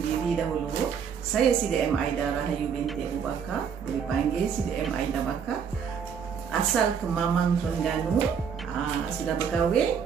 diri dahulu. Saya Sidi M. Aida Rahayu binti Abu Bakar. Boleh panggil Sidi M. Aida Bakar. Asal Kemamang, Terengganu. Ah, sudah berkahwin.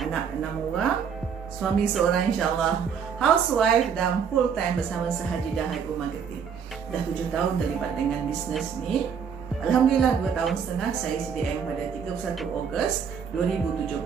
Anak enam orang. Suami seorang insyaAllah. Housewife dan full time bersama sahaja Dahai Umar Getih. Dah tujuh tahun terlibat dengan bisnes ni. Alhamdulillah dua tahun setengah saya CDM pada 31 Ogos 2017.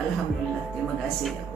Alhamdulillah. Terima kasih.